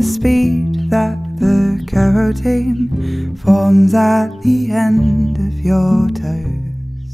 the speed that the keratin forms at the end of your toes.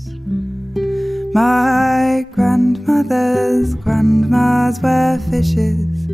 My grandmother's grandmas were fishes.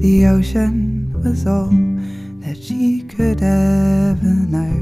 The ocean was all that she could ever know.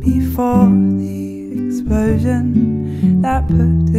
Before the explosion that put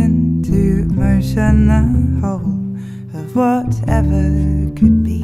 into motion the whole of whatever could be.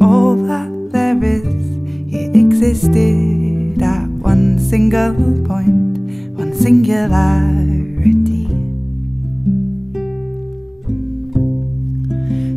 All that there is, it existed at one single point, one singularity.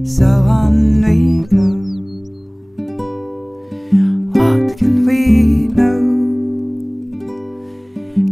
So on we go. What can we know?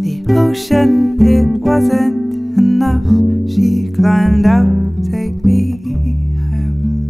The ocean, it wasn't enough. She climbed out, take me home.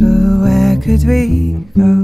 But where could we go?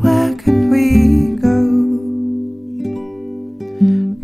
Where can we go?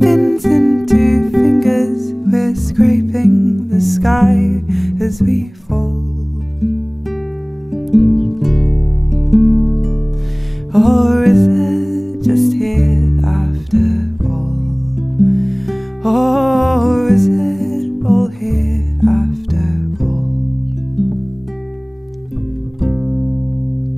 Pins into fingers, we're scraping the sky as we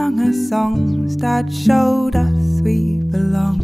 sung us songs, that showed us we belong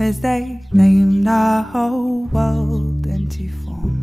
as they named our whole world into form.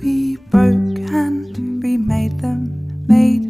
We broke and remade them, made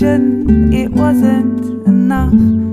it wasn't enough.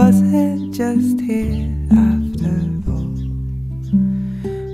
was it just here after all?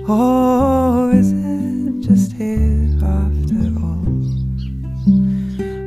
Oh, is it just here after all?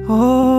Oh.